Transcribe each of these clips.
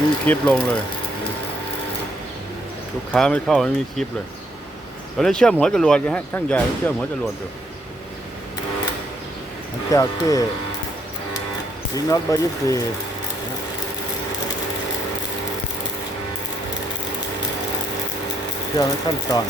มีคลิปลงเลย ลูกค้าไม่เข้าไม่มีคลิปเลยเราได้เชื่อมหัวจรวดนะฮะช่างใหญ่เชื่อมหัวจรวดอยู่หลังจากที่ลิงน็อตเบอร์ยี่สี่นะฮะเชื่อมขั้นตอน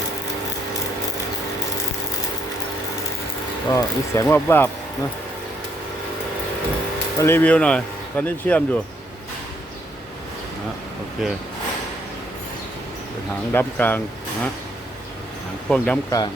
ก็มีเสียงว่าบาบนะมารีวิวหน่อย ตอนนี้เชื่อมอยู่ นะโอเค เป็นหางดับกลางนะหางพ่วงดับกลาง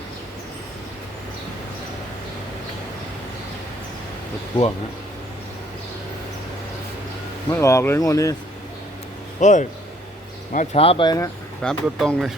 รถพ่วงนะไม่ออกเลยงวดนี้ เฮ้ย มาช้าไปนะสามตัวตรงเลย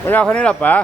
ไปเอาคันนี้หรอป๋า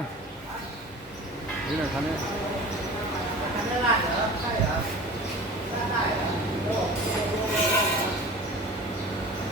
นี่หน่อยคันนี้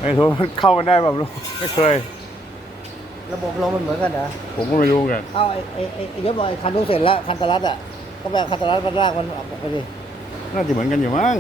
ไม่รู้เข้ากันได้แบบรู้ไม่เคย ระบบลมมันเหมือนกันเหรอ ผมก็ไม่รู้เหมือนกันเอาไอ้ไอ้ไอ้ไอ้ยศบอกไอ้คันนู้นเสร็จแล้วคันตะลัดอะ ก็ไปเอาคันตะลัดมาลากมันออกไปดิน่าจะเหมือนกันอยู่มั้ง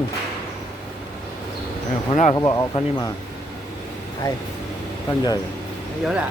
เออหัวหน้าเขาบอกเอาคันนี้มาใครท่านใหญ่ ไอ้ยศอะ